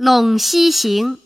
《陇西行》，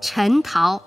陈桃。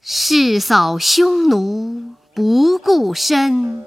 誓扫匈奴不顾身，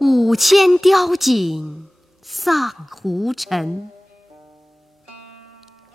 五千雕锦丧胡尘。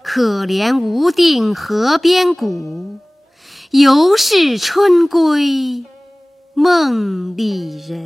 可怜无定河边骨，犹是春归梦里人。